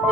Hi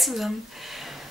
zusammen!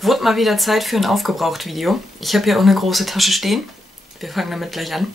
Wurde mal wieder Zeit für ein Aufgebraucht-Video. Ich habe hier auch eine große Tasche stehen. Wir fangen damit gleich an.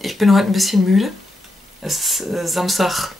Ich bin heute ein bisschen müde. Es ist äh, Samstag,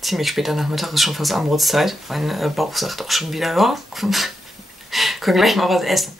ziemlich später Nachmittag, ist schon fast Abendbrotzeit. Mein äh, Bauch sagt auch schon wieder, ja, können gleich mal was essen.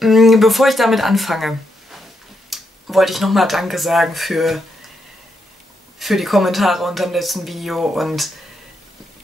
Mm, bevor ich damit anfange, wollte ich nochmal Danke sagen für, für die Kommentare unter dem letzten Video und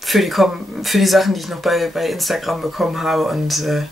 für die, Kom für die Sachen, die ich noch bei, bei Instagram bekommen habe. Und äh,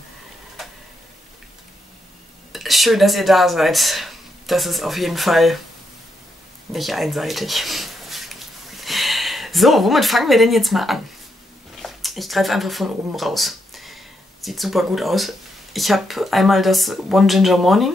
schön, dass ihr da seid. Das ist auf jeden Fall nicht einseitig. So, womit fangen wir denn jetzt mal an? Ich greife einfach von oben raus. Sieht super gut aus. Ich habe einmal das One Ginger Morning.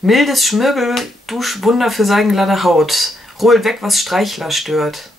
Mildes Schmirgel-Duschwunder für seigenglatte Haut. Rohl weg, was Streichler stört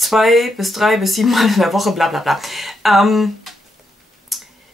zwei bis drei bis sieben Mal in der Woche, bla bla bla. Ähm,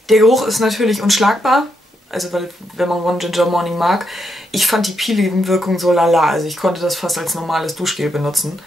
der Geruch ist natürlich unschlagbar, also weil, wenn man One Ginger Morning mag. Ich fand die Peeling-Wirkung so lala, also ich konnte das fast als normales Duschgel benutzen.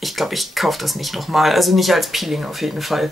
Ich glaube, ich kaufe das nicht nochmal, also nicht als Peeling auf jeden Fall.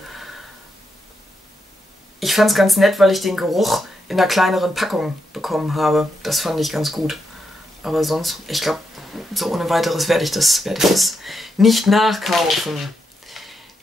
Ich fand es ganz nett, weil ich den Geruch in einer kleineren Packung bekommen habe. Das fand ich ganz gut. Aber sonst, ich glaube, so ohne weiteres werde ich, das, werde ich das nicht nachkaufen.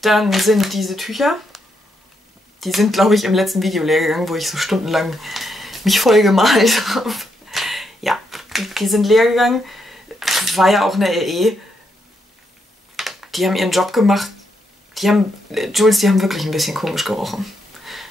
Dann sind diese Tücher. Die sind, glaube ich, im letzten Video leer gegangen, wo ich so stundenlang mich voll gemalt habe. Ja, die sind leer gegangen. War ja auch eine RE. Die haben ihren Job gemacht. Die haben, Jules, die haben wirklich ein bisschen komisch gerochen.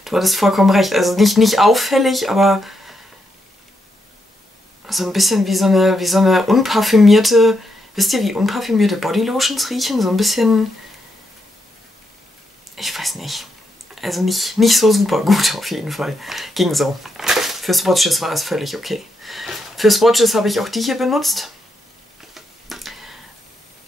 Du hattest vollkommen recht. Also nicht, nicht auffällig, aber so ein bisschen wie so eine, wie so eine unparfümierte, wisst ihr, wie unparfümierte Bodylotions riechen? So ein bisschen, ich weiß nicht. Also nicht, nicht so super gut auf jeden Fall. Ging so. Für Swatches war es völlig okay. Für Swatches habe ich auch die hier benutzt.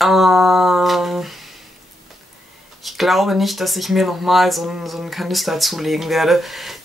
Ähm, ich glaube nicht, dass ich mir nochmal so so einen Kanister zulegen werde,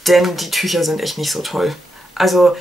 denn die Tücher sind echt nicht so toll. Also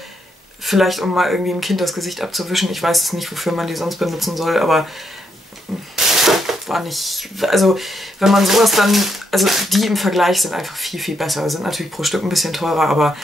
Vielleicht, um mal irgendwie im Kind das Gesicht abzuwischen. Ich weiß es nicht, wofür man die sonst benutzen soll, aber war nicht. Also, wenn man sowas dann. Also, die im Vergleich sind einfach viel, viel besser. Sind natürlich pro Stück ein bisschen teurer, aber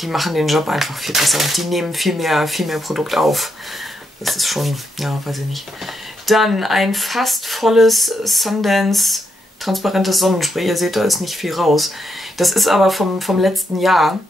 die machen den Job einfach viel besser. Die nehmen viel mehr, viel mehr Produkt auf. Das ist schon, ja, weiß ich nicht. Dann ein fast volles Sundance transparentes Sonnenspray. Ihr seht, da ist nicht viel raus. Das ist aber vom, vom letzten Jahr.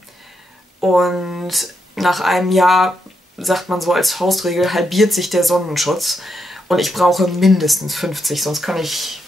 Und nach einem Jahr, sagt man so als Faustregel, halbiert sich der Sonnenschutz. Und ich brauche mindestens 50, sonst kann ich,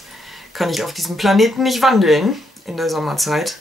kann ich auf diesem Planeten nicht wandeln in der Sommerzeit.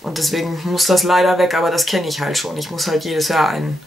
Und deswegen muss das leider weg, aber das kenne ich halt schon. Ich muss halt jedes Jahr einen,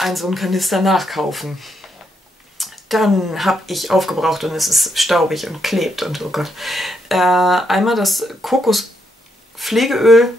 einen so einen Kanister nachkaufen. Dann habe ich aufgebraucht und es ist staubig und klebt und oh Gott. Äh, einmal das Kokospflegeöl,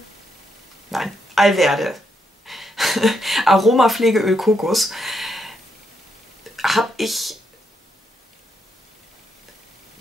nein, Alverde Aromapflegeöl Kokos habe ich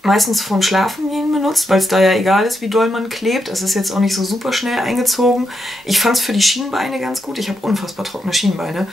meistens vorm Schlafengehen benutzt, weil es da ja egal ist, wie doll man klebt. Es ist jetzt auch nicht so super schnell eingezogen. Ich fand es für die Schienbeine ganz gut. Ich habe unfassbar trockene Schienbeine.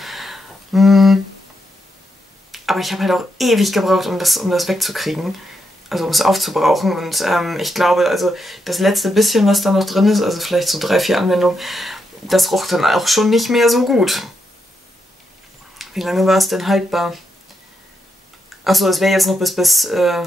Hm. Aber ich habe halt auch ewig gebraucht, um das, um das wegzukriegen. Also um es aufzubrauchen. Und ähm, ich glaube, also das letzte bisschen, was da noch drin ist, also vielleicht so drei, vier Anwendungen, das roch dann auch schon nicht mehr so gut. Wie lange war es denn haltbar? Achso, es wäre jetzt noch bis, bis, äh,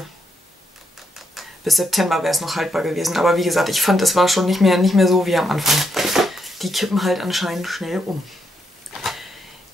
bis September wäre es noch haltbar gewesen. Aber wie gesagt, ich fand, es war schon nicht mehr, nicht mehr so wie am Anfang. Die kippen halt anscheinend schnell um.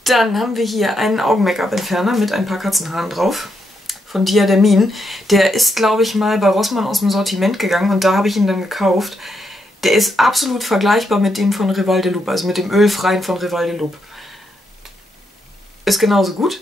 Dann haben wir hier einen Augen-Make-up-Entferner mit ein paar Katzenhaaren drauf. Von Diademin. Der ist, glaube ich, mal bei Rossmann aus dem Sortiment gegangen und da habe ich ihn dann gekauft. Der ist absolut vergleichbar mit dem von Rival de Loup, also mit dem ölfreien von Rival de Loup. Ist genauso gut.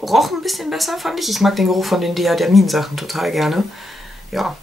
Roch ein bisschen besser, fand ich. Ich mag den Geruch von den Diadermin-Sachen total gerne. Ja.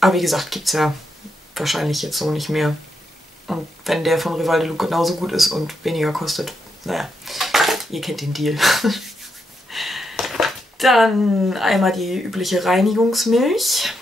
Aber wie gesagt, gibt es ja wahrscheinlich jetzt so nicht mehr. Und wenn der von Rival de Loup genauso gut ist und weniger kostet, naja, ihr kennt den Deal. Dann einmal die übliche Reinigungsmilch.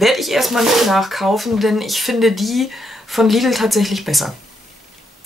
Werde ich erstmal nicht nachkaufen, denn ich finde die von Lidl tatsächlich besser.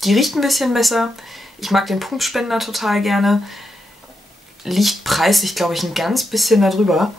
Die riecht ein bisschen besser, Ich mag den Pumpspender total gerne. Liegt preislich, glaube ich, ein ganz bisschen darüber.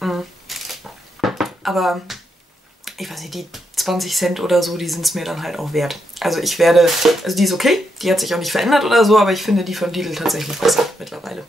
Mhm. Aber ich weiß nicht, die 20 Cent oder so, die sind es mir dann halt auch wert. Also ich werde, also die ist okay, die hat sich auch nicht verändert oder so, aber ich finde die von Lidl tatsächlich besser mittlerweile.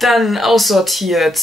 Dann aussortiert,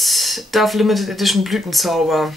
Darf Limited Edition Blütenzauber.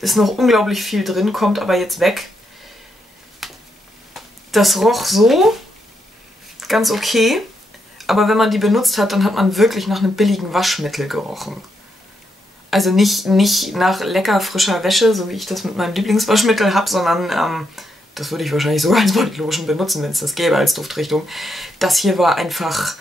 Ist noch unglaublich viel drin, kommt aber jetzt weg. Das roch so ganz okay, aber wenn man die benutzt hat, dann hat man wirklich nach einem billigen Waschmittel gerochen. Also nicht, nicht nach lecker frischer Wäsche, so wie ich das mit meinem Lieblingswaschmittel habe, sondern ähm, das würde ich wahrscheinlich sogar als Bodylotion benutzen, wenn es das gäbe als Duftrichtung. Das hier war einfach,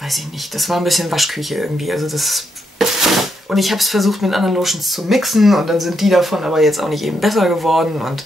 weiß ich nicht, das war ein bisschen Waschküche irgendwie. Also das und ich habe es versucht mit anderen Lotions zu mixen und dann sind die davon aber jetzt auch nicht eben besser geworden und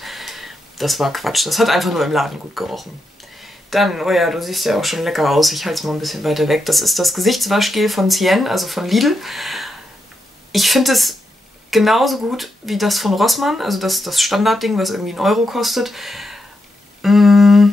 das war Quatsch. Das hat einfach nur im Laden gut gerochen. Dann, oh ja, du siehst ja auch schon lecker aus. Ich halte es mal ein bisschen weiter weg. Das ist das Gesichtswaschgel von Cien, also von Lidl. Ich finde es genauso gut wie das von Rossmann, also das, das Standardding, was irgendwie einen Euro kostet. Mm.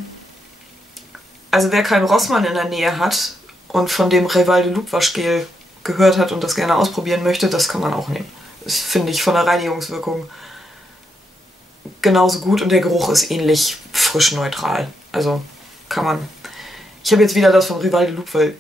Also wer keinen Rossmann in der Nähe hat und von dem Revalde Loop Waschgel gehört hat und das gerne ausprobieren möchte, das kann man auch nehmen. Das finde ich von der Reinigungswirkung genauso gut und der Geruch ist ähnlich frisch neutral. Also kann man. Ich habe jetzt wieder das von Rival de Loop, weil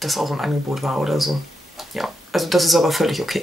das auch im Angebot war oder so. Ja, also das ist aber völlig okay.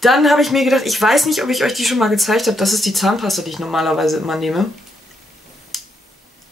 Dann habe ich mir gedacht, ich weiß nicht, ob ich euch die schon mal gezeigt habe. Das ist die Zahnpasta, die ich normalerweise immer nehme.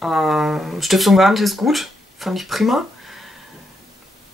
Ähm, Stiftung Warentest gut, fand ich prima.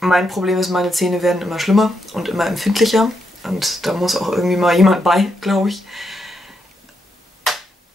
Mein Problem ist, meine Zähne werden immer schlimmer und immer empfindlicher. Und da muss auch irgendwie mal jemand bei, glaube ich.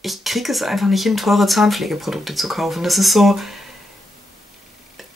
Ich kriege es einfach nicht hin, teure Zahnpflegeprodukte zu kaufen. Das ist so.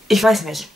Ich weiß nicht.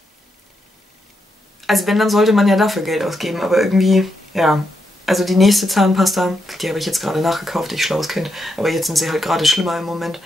Also, wenn, dann sollte man ja dafür Geld ausgeben, aber irgendwie, ja. Also, die nächste Zahnpasta, die habe ich jetzt gerade nachgekauft, ich schlaues Kind, aber jetzt sind sie halt gerade schlimmer im Moment.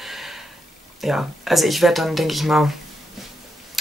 Ja, also ich werde dann, denke ich mal,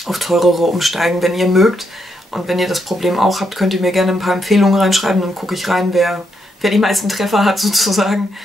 auf teurere umsteigen, wenn ihr mögt. Und wenn ihr das Problem auch habt, könnt ihr mir gerne ein paar Empfehlungen reinschreiben. Dann gucke ich rein, wer, wer die meisten Treffer hat sozusagen.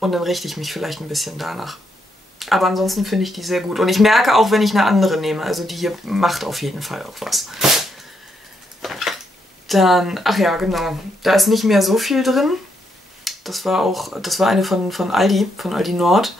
Und dann richte ich mich vielleicht ein bisschen danach. Aber ansonsten finde ich die sehr gut. Und ich merke auch, wenn ich eine andere nehme. Also die hier macht auf jeden Fall auch was. Dann, ach ja, genau. Da ist nicht mehr so viel drin. Das war auch, das war eine von, von Aldi, von Aldi Nord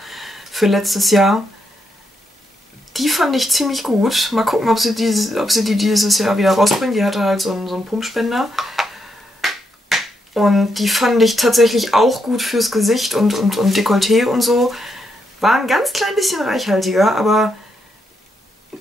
für letztes Jahr. Die fand ich ziemlich gut. Mal gucken, ob sie, die, ob sie die dieses Jahr wieder rausbringen. Die hatte halt so einen, so einen Pumpspender. Und die fand ich tatsächlich auch gut fürs Gesicht und, und, und Dekolleté und so. War ein ganz klein bisschen reichhaltiger, aber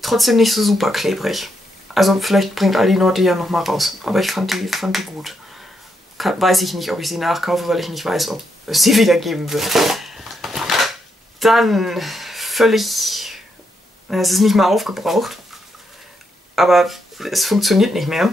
trotzdem nicht so super klebrig. Also vielleicht bringt Aldi Nord die ja nochmal raus. Aber ich fand die, fand die gut. Kann, weiß ich nicht, ob ich sie nachkaufe, weil ich nicht weiß, ob es sie wieder geben wird. Dann völlig es ist nicht mal aufgebraucht, aber es funktioniert nicht mehr.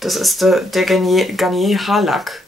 Das ist der, der Garnier, Garnier Haarlack.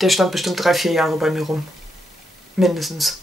Der stand bestimmt drei, vier Jahre bei mir rum. Mindestens.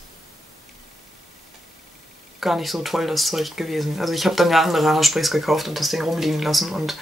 Gar nicht so toll das Zeug gewesen. Also ich habe dann ja andere Haarsprays gekauft und das Ding rumliegen lassen und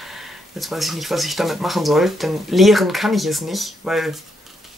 jetzt weiß ich nicht, was ich damit machen soll. Denn leeren kann ich es nicht, weil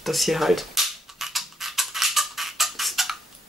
das hier halt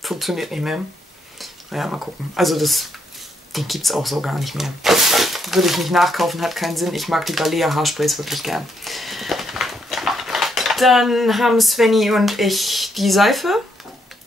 funktioniert nicht mehr. Naja, mal gucken. Also das, den gibt es auch so gar nicht mehr. Würde ich nicht nachkaufen, hat keinen Sinn. Ich mag die Balea Haarsprays wirklich gern. Dann haben Svenny und ich die Seife,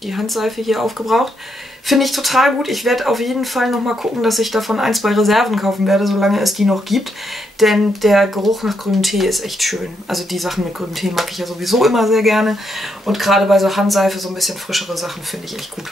die Handseife hier aufgebraucht. Finde ich total gut. Ich werde auf jeden Fall nochmal gucken, dass ich davon ein, zwei Reserven kaufen werde, solange es die noch gibt. Denn der Geruch nach grünem Tee ist echt schön. Also die Sachen mit grünem Tee mag ich ja sowieso immer sehr gerne. Und gerade bei so Handseife so ein bisschen frischere Sachen finde ich echt gut.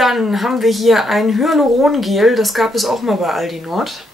Dann haben wir hier ein Hyalurongel, das gab es auch mal bei Aldi Nord.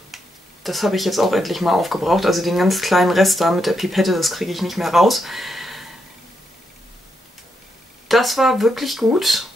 Das habe ich jetzt auch endlich mal aufgebraucht. Also den ganz kleinen Rest da mit der Pipette, das kriege ich nicht mehr raus. Das war wirklich gut.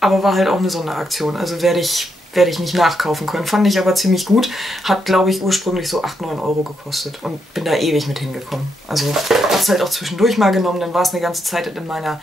Aber war halt auch eine Sonderaktion. Also werde ich, werde ich nicht nachkaufen können. Fand ich aber ziemlich gut. Hat, glaube ich, ursprünglich so 8, 9 Euro gekostet. Und bin da ewig mit hingekommen. Also habe es halt auch zwischendurch mal genommen. Dann war es eine ganze Zeit in meiner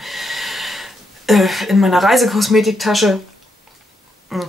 äh, in meiner Reisekosmetiktasche. Hm.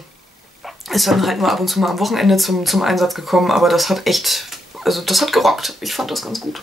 Ist dann halt nur ab und zu mal am Wochenende zum, zum Einsatz gekommen, aber das hat echt, also das hat gerockt. Ich fand das ganz gut.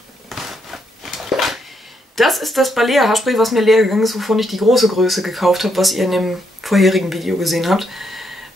Das ist das Balea Haarspray, was mir leer gegangen ist, wovon ich die große Größe gekauft habe, was ihr in dem vorherigen Video gesehen habt.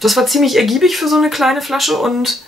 Das war ziemlich ergiebig für so eine kleine Flasche und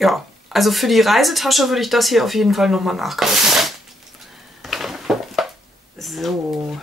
ja, also für die Reisetasche würde ich das hier auf jeden Fall nochmal nachkaufen. So.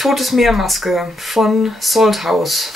Totes Meermaske von Salt House.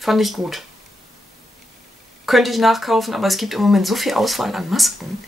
Fand ich gut. Könnte ich nachkaufen, aber es gibt im Moment so viel Auswahl an Masken.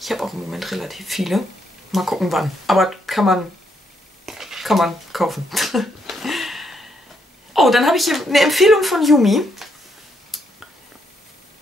Ich habe auch im Moment relativ viele. Mal gucken wann. Aber kann man, kann man kaufen. oh, dann habe ich hier eine Empfehlung von Yumi.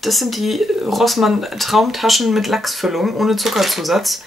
Das sind die Rossmann Traumtaschen mit Lachsfüllung ohne Zuckerzusatz.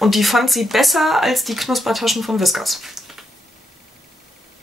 Und die fand sie besser als die Knuspertaschen von Whiskers.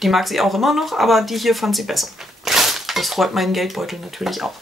Die mag sie auch immer noch, aber die hier fand sie besser. Das freut meinen Geldbeutel natürlich auch.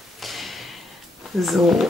So,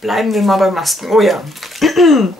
bleiben wir mal bei Masken. Oh ja,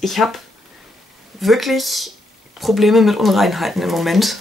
ich habe wirklich Probleme mit Unreinheiten im Moment.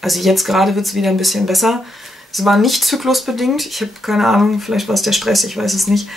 Also jetzt gerade wird es wieder ein bisschen besser. Es war nicht zyklusbedingt. Ich habe keine Ahnung, vielleicht war es der Stress, ich weiß es nicht.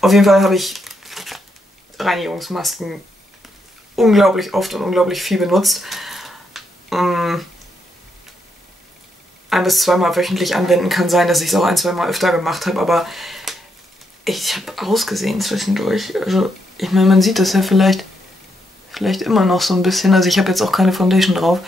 Auf jeden Fall habe ich Reinigungsmasken unglaublich oft und unglaublich viel benutzt. Mm, ein bis zweimal wöchentlich anwenden kann sein, dass ich es auch ein, zweimal öfter gemacht habe, aber ich habe ausgesehen zwischendurch. Also ich meine, man sieht das ja vielleicht, vielleicht immer noch so ein bisschen. Also ich habe jetzt auch keine Foundation drauf,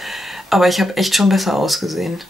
aber ich habe echt schon besser ausgesehen.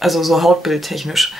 Also so hautbildtechnisch.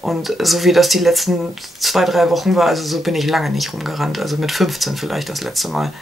Und so wie das die letzten zwei, drei Wochen war, also so bin ich lange nicht rumgerannt. Also mit 15 vielleicht das letzte Mal.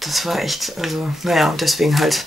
Das war echt, also, naja, und deswegen halt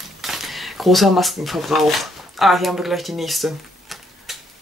großer Maskenverbrauch. Ah, hier haben wir gleich die nächste.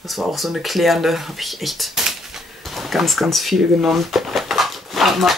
Das war auch so eine klärende, habe ich echt ganz, ganz viel genommen.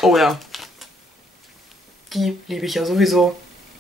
Oh ja. Die liebe ich ja sowieso.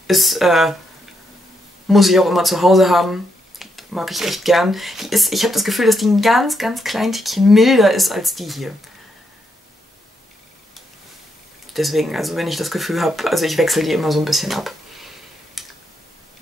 Ist, äh, muss ich auch immer zu Hause haben mag ich echt gern. Die ist, ich habe das Gefühl, dass die ein ganz, ganz klein Tickchen milder ist als die hier. Deswegen, also wenn ich das Gefühl habe, also ich wechsle die immer so ein bisschen ab.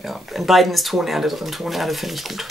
Ja, in beiden ist Tonerde drin. Tonerde finde ich gut.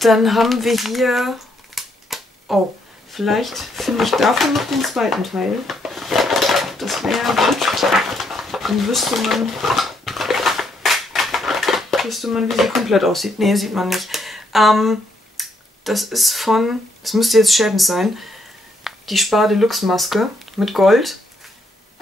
Dann haben wir hier... Oh, vielleicht finde ich davon noch den zweiten Teil. Das wäre gut. Dann wüsste man, Wüsste man, wie sie komplett aussieht. Nee, sieht man nicht. Ähm, das ist von, das müsste jetzt Schädens sein, die Spar Deluxe Maske mit Gold.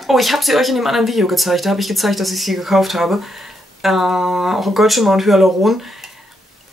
Oh, ich habe sie euch in dem anderen Video gezeigt. Da habe ich gezeigt, dass ich sie gekauft habe. Äh, auch Goldschimmer und Hyaluron.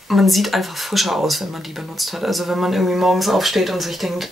Man sieht einfach frischer aus, wenn man die benutzt hat. Also wenn man irgendwie morgens aufsteht und sich denkt,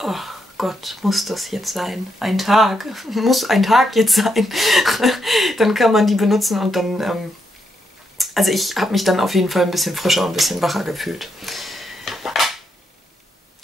oh Gott, muss das jetzt sein? Ein Tag? muss ein Tag jetzt sein? dann kann man die benutzen und dann ähm, also ich habe mich dann auf jeden Fall ein bisschen frischer und ein bisschen wacher gefühlt.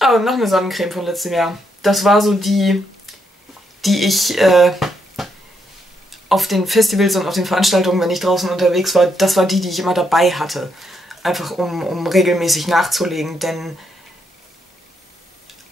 Aber noch eine Sonnencreme von letztem Jahr. Das war so die, die ich äh, auf den Festivals und auf den Veranstaltungen, wenn ich draußen unterwegs war, das war die, die ich immer dabei hatte. Einfach um, um regelmäßig nachzulegen. Denn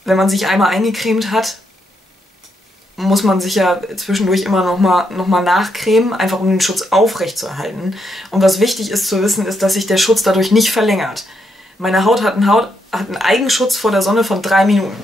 wenn man sich einmal eingecremt hat, muss man sich ja zwischendurch immer nochmal noch mal nachcremen, einfach um den Schutz aufrechtzuerhalten. Und was wichtig ist zu wissen, ist, dass sich der Schutz dadurch nicht verlängert. Meine Haut hat einen, Haut, hat einen Eigenschutz vor der Sonne von drei Minuten.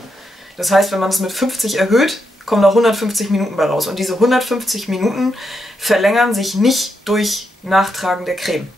Das heißt, wenn man es mit 50 erhöht, kommen da 150 Minuten bei raus. Und diese 150 Minuten verlängern sich nicht durch Nachtragen der Creme.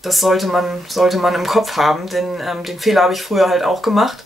Das sollte man, sollte man im Kopf haben, denn ähm, den Fehler habe ich früher halt auch gemacht.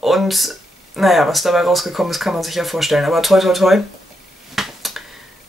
Und naja, was dabei rausgekommen ist, kann man sich ja vorstellen. Aber toi toi toi.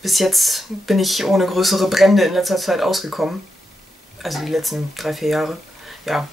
Bis jetzt bin ich ohne größere Brände in letzter Zeit ausgekommen. Also die letzten drei, vier Jahre. Ja,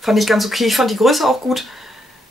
fand ich ganz okay. Ich fand die Größe auch gut.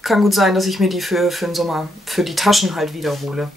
Kann gut sein, dass ich mir die für, für den Sommer, für die Taschen halt wiederhole.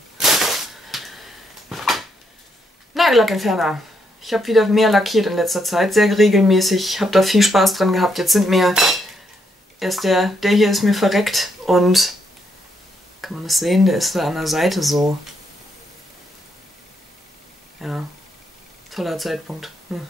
Nagellackentferner. Ich habe wieder mehr lackiert in letzter Zeit, sehr regelmäßig. Habe da viel Spaß dran gehabt. Jetzt sind mir erst der, der hier ist mir verreckt und kann man das sehen? Der ist da an der Seite so. Ja. Toller Zeitpunkt. Hm.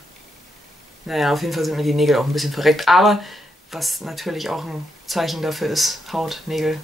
Naja, auf jeden Fall sind mir die Nägel auch ein bisschen verreckt. Aber was natürlich auch ein Zeichen dafür ist, Haut, Nägel.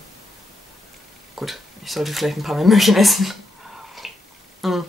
Gut, ich sollte vielleicht ein paar mehr Möhrchen essen. Hm.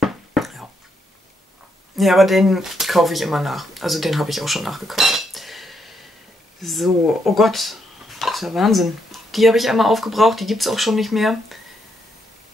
Ja. Ja, aber den kaufe ich immer nach. Also den habe ich auch schon nachgekauft. So, oh Gott, das ist ja Wahnsinn. Die habe ich einmal aufgebraucht, die gibt es auch schon nicht mehr.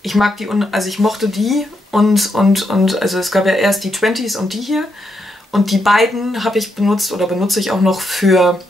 Ich mag die, also ich mochte die und, und, und, also es gab ja erst die 20s und die hier. Und die beiden habe ich benutzt oder benutze ich auch noch für,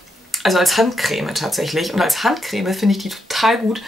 also als Handcreme tatsächlich. Und als Handcreme finde ich die total gut,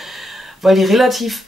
weil die relativ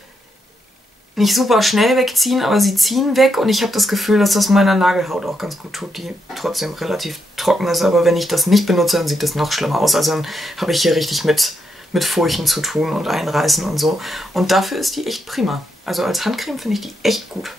nicht super schnell wegziehen, aber sie ziehen weg und ich habe das Gefühl, dass das meiner Nagelhaut auch ganz gut tut, die trotzdem relativ trocken ist. Aber wenn ich das nicht benutze, dann sieht das noch schlimmer aus. Also dann habe ich hier richtig mit, mit Furchen zu tun und einreißen und so. Und dafür ist die echt prima. Also als Handcreme finde ich die echt gut.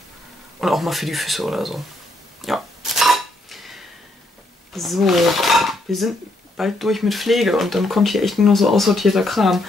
Und auch mal für die Füße oder so. Ja. So, wir sind bald durch mit Pflege und dann kommt hier echt nur so aussortierter Kram.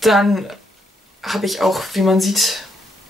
Dann habe ich auch, wie man sieht,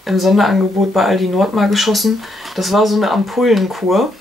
im Sonderangebot bei Aldi Nord mal geschossen. Das war so eine Ampullenkur.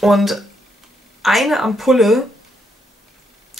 Und eine Ampulle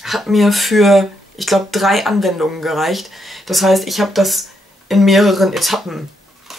hat mir für, ich glaube, drei Anwendungen gereicht. Das heißt, ich habe das in mehreren Etappen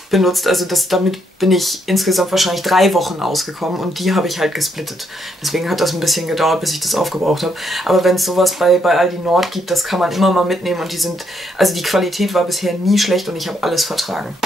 benutzt. Also das, damit bin ich insgesamt wahrscheinlich drei Wochen ausgekommen und die habe ich halt gesplittet. Deswegen hat das ein bisschen gedauert, bis ich das aufgebraucht habe. Aber wenn es sowas bei, bei Aldi Nord gibt, das kann man immer mal mitnehmen und die sind, also die Qualität war bisher nie schlecht und ich habe alles vertragen.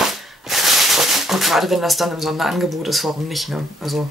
Und gerade wenn das dann im Sonderangebot ist, warum nicht, ne? Also.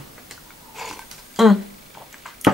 Mm.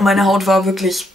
Meine Haut war wirklich.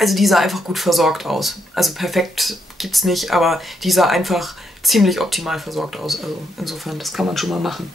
Also die sah einfach gut versorgt aus. Also perfekt gibt's nicht, aber die sah einfach ziemlich optimal versorgt aus. Also insofern, das kann man schon mal machen.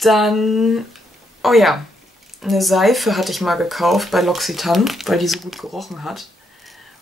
Dann, oh ja, eine Seife hatte ich mal gekauft bei L'Occitane, weil die so gut gerochen hat.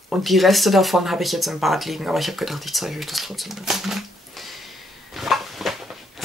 Und die Reste davon habe ich jetzt im Bad liegen, aber ich habe gedacht, ich zeige euch das trotzdem einfach mal.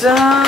Dann,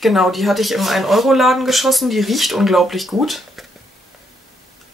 genau, die hatte ich im 1-Euro-Laden geschossen. Die riecht unglaublich gut.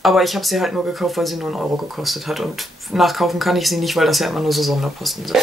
Aber ich habe sie halt nur gekauft, weil sie nur einen Euro gekostet hat. Und nachkaufen kann ich sie nicht, weil das ja immer nur so Sonderposten sind.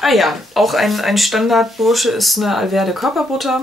Ah ja, auch ein, ein Standardbursche ist eine Alverde Körperbutter.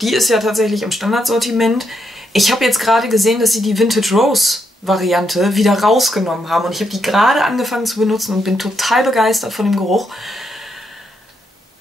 Die ist ja tatsächlich im Standardsortiment. Ich habe jetzt gerade gesehen, dass sie die Vintage Rose Variante wieder rausgenommen haben. Und ich habe die gerade angefangen zu benutzen und bin total begeistert von dem Geruch.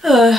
Äh,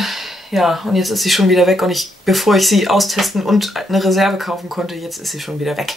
ja, und jetzt ist sie schon wieder weg. Und ich, bevor ich sie austesten und eine Reserve kaufen konnte, jetzt ist sie schon wieder weg.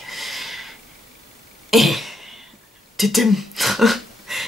Äh.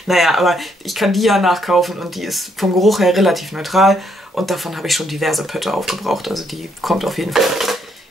naja, aber ich kann die ja nachkaufen und die ist vom Geruch her relativ neutral. Und davon habe ich schon diverse Pötte aufgebraucht. Also die kommt auf jeden Fall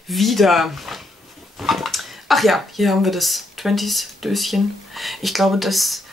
wieder. Ach ja, hier haben wir das 20s Döschen. Ich glaube, das.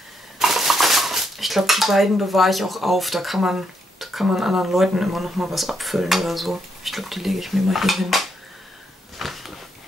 Ich glaube, die beiden bewahre ich auch auf. Da kann man kann man anderen Leuten immer noch mal was abfüllen oder so. Ich glaube, die lege ich mir mal hier hin.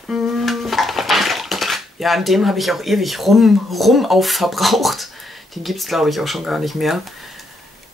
Mm. Ja, an dem habe ich auch ewig rum, rum auf. Den gibt es, glaube ich, auch schon gar nicht mehr.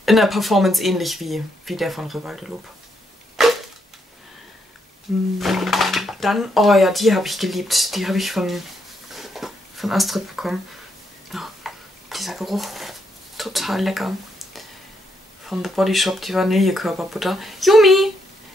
In der Performance ähnlich wie, wie der von Rivaldelob. Mm. Dann, oh ja, die habe ich geliebt. Die habe ich von, von Astrid bekommen. Oh, dieser Geruch, total lecker von The Body Shop die Vanillekörperbutter. Yumi!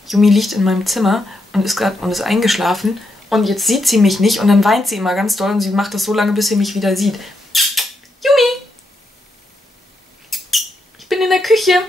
Yumi liegt in meinem Zimmer und ist gerade und ist eingeschlafen und jetzt sieht sie mich nicht und dann weint sie immer ganz doll und sie macht das so lange, bis sie mich wieder sieht. Yumi! Ich bin in der Küche.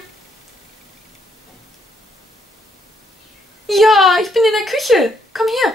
Ja, ich bin in der Küche. Komm her.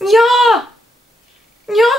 Ja. Ja.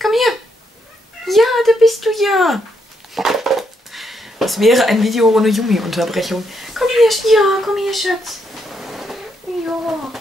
Komm her. Ja, da bist du ja. Das wäre ein Video ohne Yumi-Unterbrechung. Komm hier, ja, komm hier, Schatz. Ja. Oh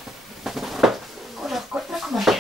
Gott, na komm mal her.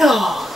Oh.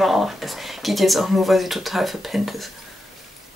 Oh, das geht jetzt auch nur, weil sie total verpennt ist.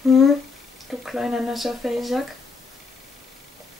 Hm? Du kleiner nasser Fellsack.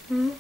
Hm?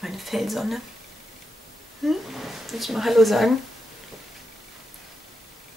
Meine Fellsonne. Hm? Willst du mal Hallo sagen?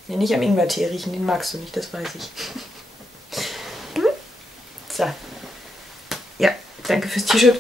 Nee, nicht am Ingwertee riechen, den magst du nicht, das weiß ich. Hm? So. Ja, danke fürs T-Shirt.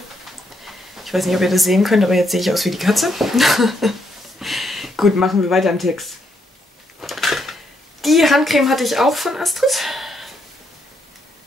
Ich weiß nicht, ob ihr das sehen könnt, aber jetzt sehe ich aus wie die Katze. Gut, machen wir weiter im Text. Die Handcreme hatte ich auch von Astrid.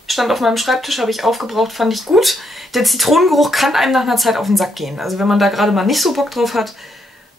Stand auf meinem Schreibtisch, habe ich aufgebraucht, fand ich gut. Der Zitronengeruch kann einem nach einer Zeit auf den Sack gehen. Also wenn man da gerade mal nicht so Bock drauf hat,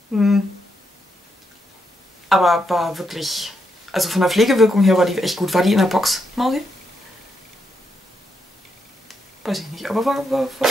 hm, aber war wirklich, also von der Pflegewirkung her war die echt gut. War die in der Box, Mausi? Weiß ich nicht, aber war, war, war,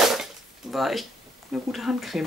war echt eine gute Handcreme.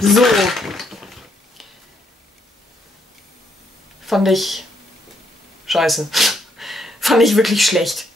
So. Fand ich scheiße. Fand ich wirklich schlecht.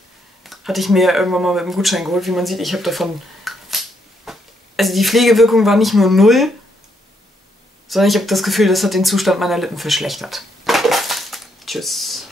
Hatte ich mir irgendwann mal mit einem Gutschein geholt. Wie man sieht, ich habe davon. Also die Pflegewirkung war nicht nur null, sondern ich habe das Gefühl, das hat den Zustand meiner Lippen verschlechtert. Tschüss.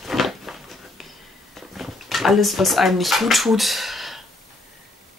Alles, was einem nicht gut tut,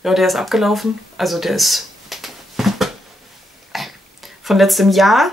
ja, der ist abgelaufen. Also der ist von letztem Jahr.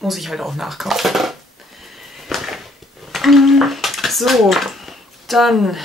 Muss ich halt auch nachkaufen. So, dann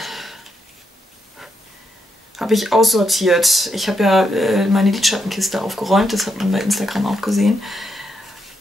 habe ich aussortiert. Ich habe ja äh, meine Lidschattenkiste aufgeräumt, das hat man bei Instagram auch gesehen.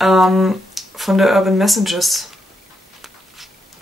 Ähm, von der Urban Messages.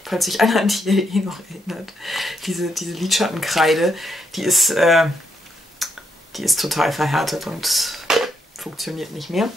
Falls sich einer an die eh noch erinnert. Diese, diese Lidschattenkreide, die ist, äh, die ist total verhärtet und funktioniert nicht mehr.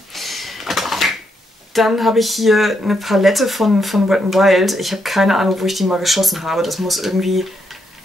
Dann habe ich hier eine Palette von, von Wet n Wild. Ich habe keine Ahnung, wo ich die mal geschossen habe. Das muss irgendwie...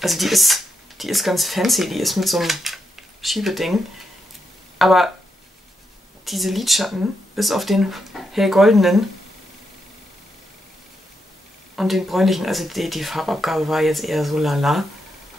Also die ist, die ist ganz fancy. Die ist mit so einem Schiebeding. Aber diese Lidschatten, bis auf den hellgoldenen und den bräunlichen, also die, die Farbabgabe war jetzt eher so lala.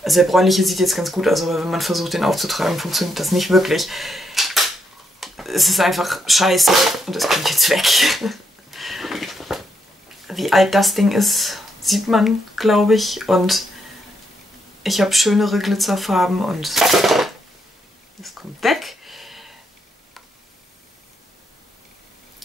Also der bräunliche sieht jetzt ganz gut aus, aber wenn man versucht, den aufzutragen, funktioniert das nicht wirklich es ist einfach scheiße und es kommt jetzt weg. Wie alt das Ding ist, sieht man, glaube ich. Und ich habe schönere Glitzerfarben und es kommt weg.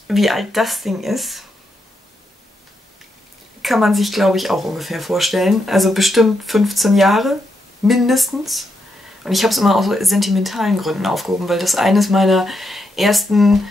Wie alt das Ding ist, kann man sich, glaube ich, auch ungefähr vorstellen. Also bestimmt 15 Jahre, mindestens. Und ich habe es immer aus sentimentalen Gründen aufgehoben, weil das eines meiner ersten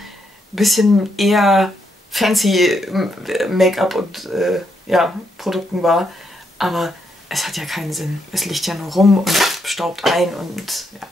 bisschen eher fancy Make-up und äh, ja, Produkten war. Aber es hat ja keinen Sinn. Es liegt ja nur rum und staubt ein und ja.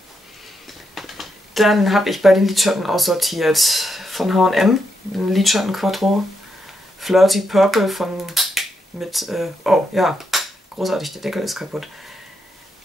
Dann habe ich bei den Lidschatten aussortiert von H&M, Lidschatten Quattro, Flirty Purple von mit, äh, oh ja, großartig, der Deckel ist kaputt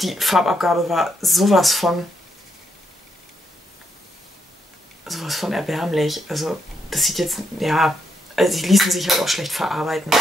die Farbabgabe war sowas von sowas von erbärmlich. Also das sieht jetzt, ja, also sie ließen sich halt auch schlecht verarbeiten.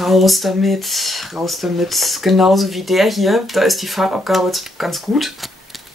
Raus damit, raus damit. Genauso wie der hier, da ist die Farbabgabe ganz gut.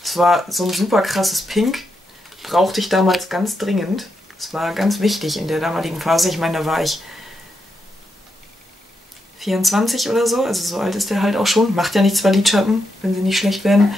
Es war so ein super krasses Pink. Brauchte ich damals ganz dringend. Es war ganz wichtig in der damaligen Phase. Ich meine, da war ich 24 oder so, also so alt ist der halt auch schon. Macht ja nichts bei Lidschatten, wenn sie nicht schlecht werden.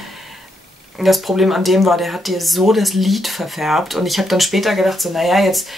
Das Problem an dem war, der hat dir so das Lid verfärbt und ich habe dann später gedacht, so naja, jetzt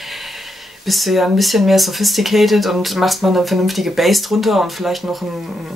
bist du ja ein bisschen mehr sophisticated und machst mal eine vernünftige Base drunter und vielleicht noch einen,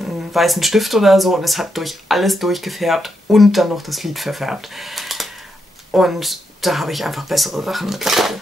einen weißen Stift oder so und es hat durch alles durchgefärbt und dann noch das Lid verfärbt. Und da habe ich einfach bessere Sachen mittlerweile.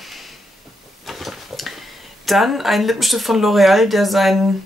Dann ein Lippenstift von L'Oreal, der seinen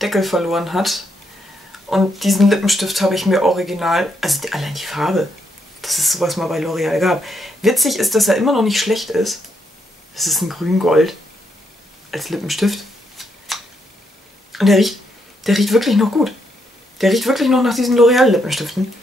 Deckel verloren hat. Und diesen Lippenstift habe ich mir original, also allein die Farbe, dass es sowas mal bei L'Oreal gab. Witzig ist, dass er immer noch nicht schlecht ist. Es ist ein grün-gold als Lippenstift. Und der riecht, der riecht wirklich noch gut. Der riecht wirklich noch nach diesen L'Oreal-Lippenstiften.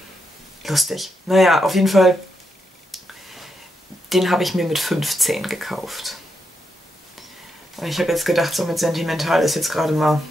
Lustig. Naja, auf jeden Fall, den habe ich mir mit 15 gekauft. Und ich habe jetzt gedacht, so mit sentimental ist jetzt gerade mal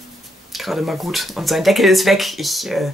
gerade mal gut. Und sein Deckel ist weg. Ich äh,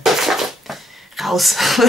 raus.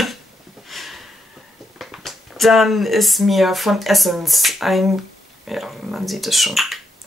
Dann ist mir von Essence ein, ja, man sieht es schon,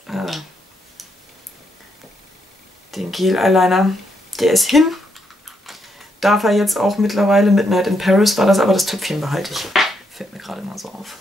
äh, den Gel Eyeliner. Der ist hin. Darf er jetzt auch mittlerweile. Midnight in Paris war das, aber das Töpfchen behalte ich. Fällt mir gerade mal so auf.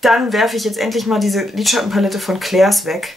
Dann werfe ich jetzt endlich mal diese Lidschattenpalette von Claire's weg.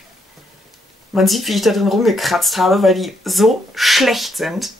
Man sieht, wie ich da drin rumgekratzt habe, weil die so schlecht sind.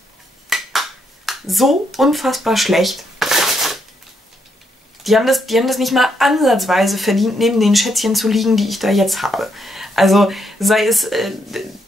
So unfassbar schlecht. Die haben, das, die haben das nicht mal ansatzweise verdient, neben den Schätzchen zu liegen, die ich da jetzt habe. Also sei es äh,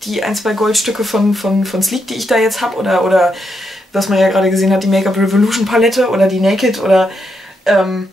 die ein, zwei Goldstücke von, von, von Sleek, die ich da jetzt habe, oder, oder was man ja gerade gesehen hat, die Make-up Revolution Palette oder die Naked oder ähm,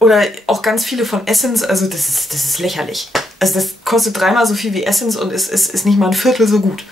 oder auch ganz viele von Essence, also das ist, das ist lächerlich. Also das kostet dreimal so viel wie Essence und ist, ist, ist nicht mal ein Viertel so gut.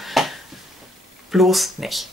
Bloß nicht.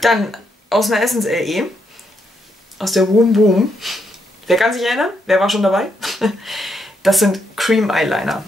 Dann aus einer Essence LE, aus der Boom Boom. Wer kann sich erinnern? Wer war schon dabei? Das sind Cream Eyeliner.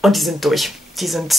Und die sind durch. Die sind.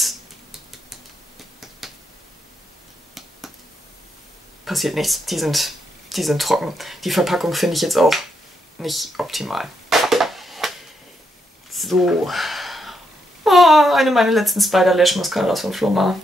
Passiert nichts. Die sind, die sind trocken. Die Verpackung finde ich jetzt auch nicht optimal. So. Oh, eine meiner letzten Spider Lash Mascaras von Flomar.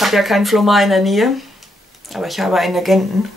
Habe ja keinen Flomar in der Nähe, aber ich habe einen Agenten.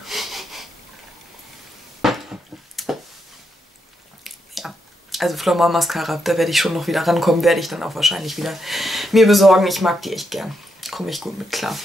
Ja, also Flomar Mascara, da werde ich schon noch wieder rankommen, werde ich dann auch wahrscheinlich wieder mir besorgen. Ich mag die echt gern. Komme ich gut mit klar.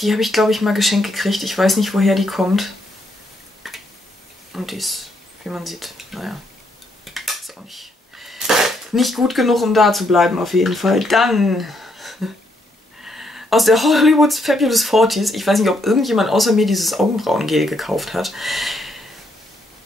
Die habe ich, glaube ich, mal geschenkt gekriegt. Ich weiß nicht, woher die kommt. Und die ist, wie man sieht, naja, ist auch nicht, nicht gut genug, um da zu bleiben, auf jeden Fall. Dann aus der Hollywood's Fabulous 40s. Ich weiß nicht, ob irgendjemand außer mir dieses Augenbrauengel gekauft hat.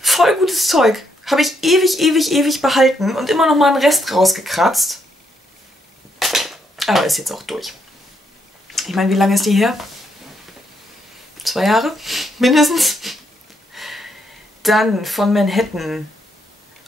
Voll gutes Zeug. Habe ich ewig, ewig, ewig behalten und immer noch mal einen Rest rausgekratzt. Aber ist jetzt auch durch. Ich meine, wie lange ist die her? Zwei Jahre? Mindestens. Dann von Manhattan.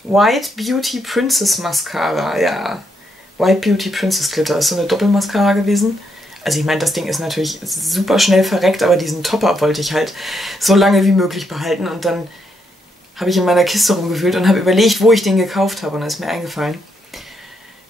White Beauty Princess Mascara, ja. White Beauty Princess Glitter ist so eine Doppelmascara gewesen. Also ich meine, das Ding ist natürlich super schnell verreckt, aber diesen Topper wollte ich halt so lange wie möglich behalten. Und dann habe ich in meiner Kiste rumgewühlt und habe überlegt, wo ich den gekauft habe. Und dann ist mir eingefallen,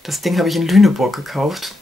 das Ding habe ich in Lüneburg gekauft.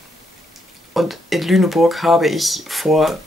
Und in Lüneburg habe ich vor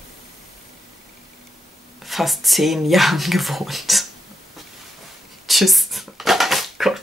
fast zehn Jahren gewohnt. Tschüss. Gott.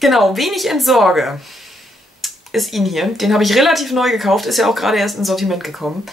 Genau, wenig entsorge ist ihn hier. Den habe ich relativ neu gekauft, ist ja auch gerade erst ins Sortiment gekommen.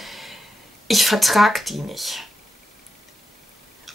Ich vertrag die nicht.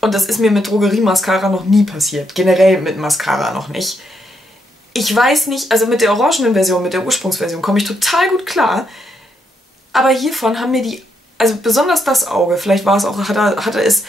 Und das ist mir mit Drogerie-Mascara noch nie passiert. Generell mit Mascara noch nicht. Ich weiß nicht, also mit der orangenen Version, mit der Ursprungsversion komme ich total gut klar. Aber hiervon haben mir die, also besonders das Auge, vielleicht war es auch, hat er, hat er es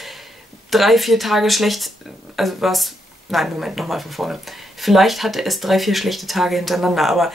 drei, vier Tage schlecht, also was, nein, Moment, nochmal von vorne. Vielleicht hatte es drei, vier schlechte Tage hintereinander, aber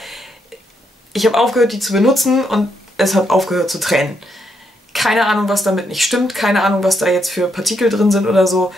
ich habe aufgehört, die zu benutzen und es hat aufgehört zu tränen. Keine Ahnung, was damit nicht stimmt, keine Ahnung, was da jetzt für Partikel drin sind oder so.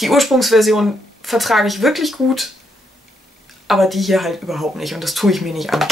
Die Ursprungsversion vertrage ich wirklich gut, aber die hier halt überhaupt nicht und das tue ich mir nicht an.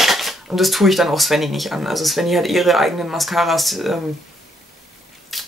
Und das tue ich dann auch Svenny nicht an. Also Svenny hat ihre eigenen Mascaras ähm,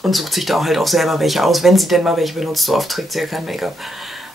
und sucht sich da halt auch selber welche aus, wenn sie denn mal welche benutzt. So oft trägt sie ja kein Make-up.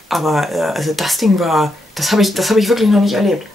Aber äh, also das Ding war, das habe ich, hab ich wirklich noch nicht erlebt.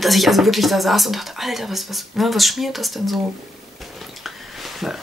Dass ich also wirklich da saß und dachte, Alter, was, was, ne, was schmiert das denn so? Naja.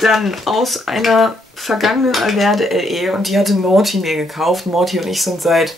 Dann aus einer vergangenen Alverde LE und die hatte Morty mir gekauft. Morty und ich sind seit,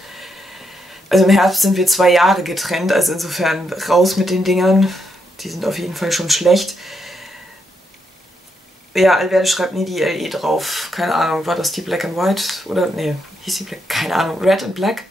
also im Herbst sind wir zwei Jahre getrennt, also insofern raus mit den Dingern. Die sind auf jeden Fall schon schlecht. Ja, Alverde schreibt nie die LE drauf. Keine Ahnung, war das die Black and White? Oder, nee, hieß die Black? Keine Ahnung. Red and Black?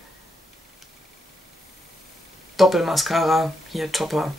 Doppelmascara. Hier, Topper.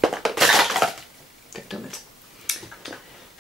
Weg damit.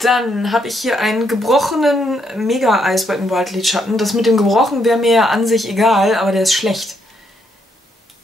Dann habe ich hier einen gebrochenen Mega Ice Wet n Wild Lidschatten. Das mit dem gebrochen wäre mir ja an sich egal, aber der ist schlecht.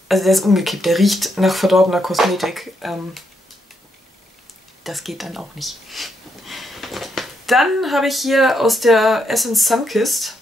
Also der ist umgekippt. Der riecht nach verdorbener Kosmetik. Ähm, das geht dann auch nicht. Dann habe ich hier aus der Essence Sunkist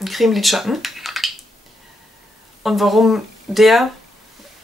einen Cremelidschatten. Und warum der?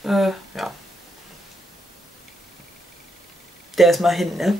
Äh, ja. Der ist mal hin, ne?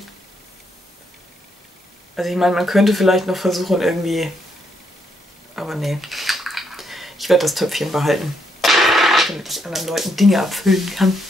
Also ich meine, man könnte vielleicht noch versuchen irgendwie... Aber nee. Ich werde das Töpfchen behalten. Damit ich anderen Leuten Dinge abfüllen kann.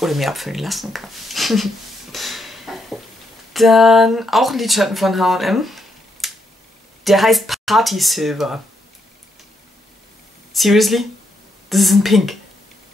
Oder mir abfüllen lassen kann. Dann auch ein Lidschatten von H&M. Der heißt Party Silver. Seriously? Das ist ein Pink.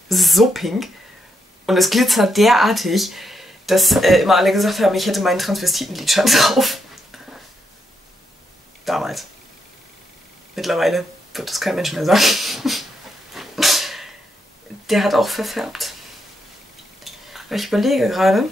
Das ist so pink. Und es glitzert derartig, dass äh, immer alle gesagt haben, ich hätte meinen Transvestiten-Lidschatten drauf. Damals. Mittlerweile wird das kein Mensch mehr sagen. Der hat auch verfärbt. Ich überlege gerade,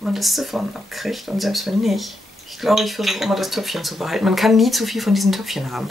man das Ziffern abkriegt und selbst wenn nicht, ich glaube, ich versuche immer das Töpfchen zu behalten. Man kann nie zu viel von diesen Töpfchen haben.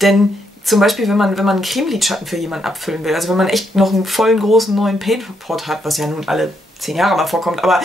Denn zum Beispiel, wenn man, wenn man einen Cremelidschatten für jemanden abfüllen will, also wenn man echt noch einen vollen großen neuen Paintpot hat, was ja nun alle zehn Jahre mal vorkommt, aber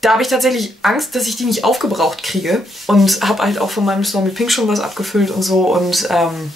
da habe ich tatsächlich Angst, dass ich die nicht aufgebraucht kriege und habe halt auch von meinem Stormy Pink schon was abgefüllt und so und ähm,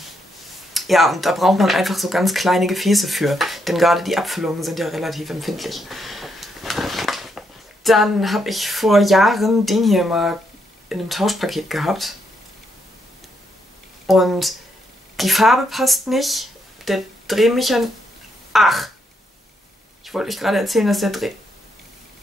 ja, und da braucht man einfach so ganz kleine Gefäße für, denn gerade die Abfüllungen sind ja relativ empfindlich. Dann habe ich vor Jahren den hier mal in einem Tauschpaket gehabt und die Farbe passt nicht. Der Drehmechanismus. Ach! Ich wollte euch gerade erzählen, dass der Dreh.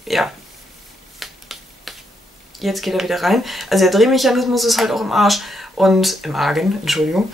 Ja. Jetzt geht er wieder rein. Also der Drehmechanismus ist halt auch im Arsch und im Argen, Entschuldigung.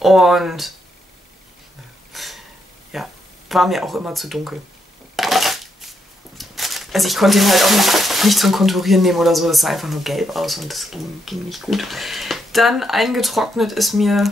Und ja, war mir auch immer zu dunkel. Also ich konnte ihn halt auch nicht, nicht zum Konturieren nehmen oder so. Das sah einfach nur gelb aus und das ging, ging nicht gut. Dann eingetrocknet ist mir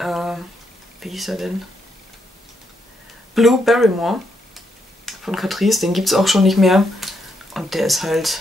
äh, wie hieß er denn? Blue Barrymore von Catrice, den gibt es auch schon nicht mehr. Und der ist halt.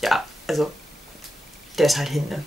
Ja, also. Der ist halt hin, ne?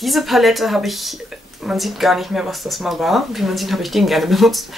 Diese Palette habe ich. Man sieht gar nicht mehr, was das mal war. Wie man sieht, habe ich den gerne benutzt.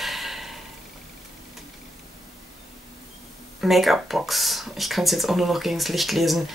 Make-up-Box. Ich kann es jetzt auch nur noch gegen das Licht lesen.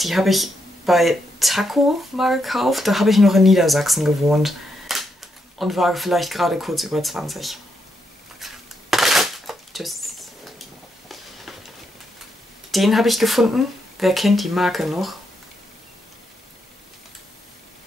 Die habe ich bei Taco mal gekauft. Da habe ich noch in Niedersachsen gewohnt und war vielleicht gerade kurz über 20. Tschüss. Den habe ich gefunden. Wer kennt die Marke noch?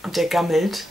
Und der gammelt.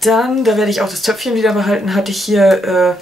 Dann, da werde ich auch das Töpfchen wieder behalten, hatte ich hier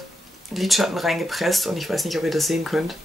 äh, Lidschatten reingepresst und ich weiß nicht, ob ihr das sehen könnt.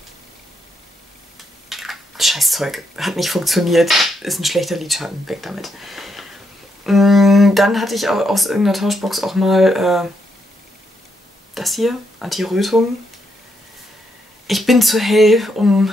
Scheißzeug, hat nicht funktioniert, ist ein schlechter Lidschatten, weg damit. Mm, dann hatte ich auch aus irgendeiner Tauschbox auch mal äh, das hier, Anti-Rötung. Ich bin zu hell, um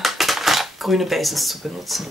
grüne Bases zu benutzen.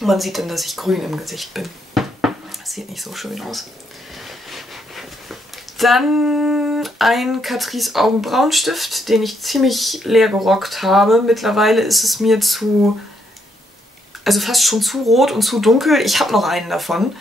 Man sieht dann, dass ich grün im Gesicht bin. Das sieht nicht so schön aus. Dann ein Catrice Augenbrauenstift, den ich ziemlich leer gerockt habe. Mittlerweile ist es mir zu, also fast schon zu rot und zu dunkel. Ich habe noch einen davon.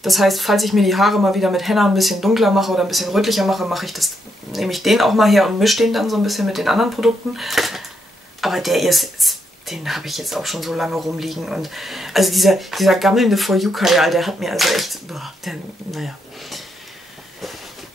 Das heißt, falls ich mir die Haare mal wieder mit Henna ein bisschen dunkler mache oder ein bisschen rötlicher mache, mache ich das, nehme ich den auch mal her und mische den dann so ein bisschen mit den anderen Produkten. Aber der ist, ist den habe ich jetzt auch schon so lange rumliegen. Und also dieser, dieser gammelnde For You Kajal, der hat mir also echt, boah, der, naja.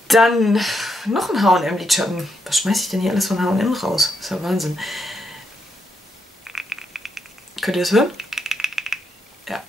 Dann noch ein H&M Lidschatten. Was schmeiße ich denn hier alles von H&M raus? Das ist ja Wahnsinn. Könnt ihr es hören? Ja.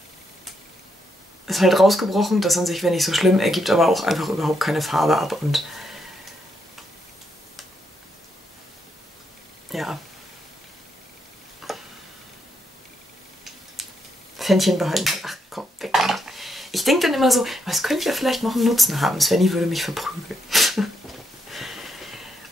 Ist halt rausgebrochen. Das an sich wäre nicht so schlimm. Ergibt aber auch einfach überhaupt keine Farbe ab. Und ja, Fännchen behalten Ach komm, weg. Ich denke dann immer so, was könnte ja vielleicht noch einen Nutzen haben? Svenny würde mich verprügeln.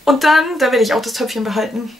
Und dann, da werde ich auch das Töpfchen behalten.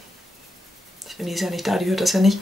Svenny ist ja nicht da, die hört das ja nicht.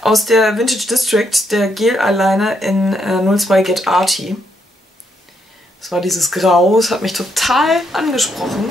Aus der Vintage District, der Gel Eyeliner in äh, 02 Get Arty. Das war dieses Grau, es hat mich total angesprochen.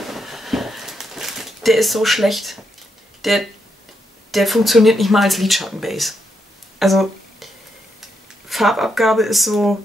Der ist so schlecht. Der, der funktioniert nicht mal als Lidschattenbase. Also Farbabgabe ist so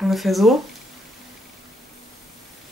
ungefähr so.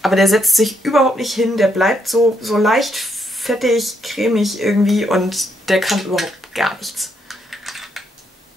Aber der setzt sich überhaupt nicht hin, der bleibt so, so leicht fettig, cremig irgendwie und der kann überhaupt gar nichts.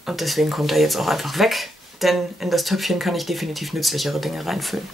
Und deswegen kommt er jetzt auch einfach weg, denn in das Töpfchen kann ich definitiv nützlichere Dinge reinfüllen.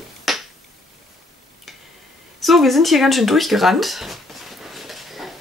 So, wir sind hier ganz schön durchgerannt.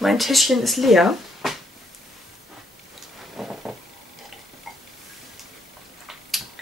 Mein Täschchen ist leer.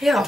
Ja,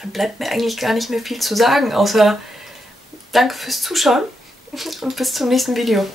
dann bleibt mir eigentlich gar nicht mehr viel zu sagen, außer danke fürs Zuschauen und bis zum nächsten Video.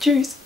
Tschüss.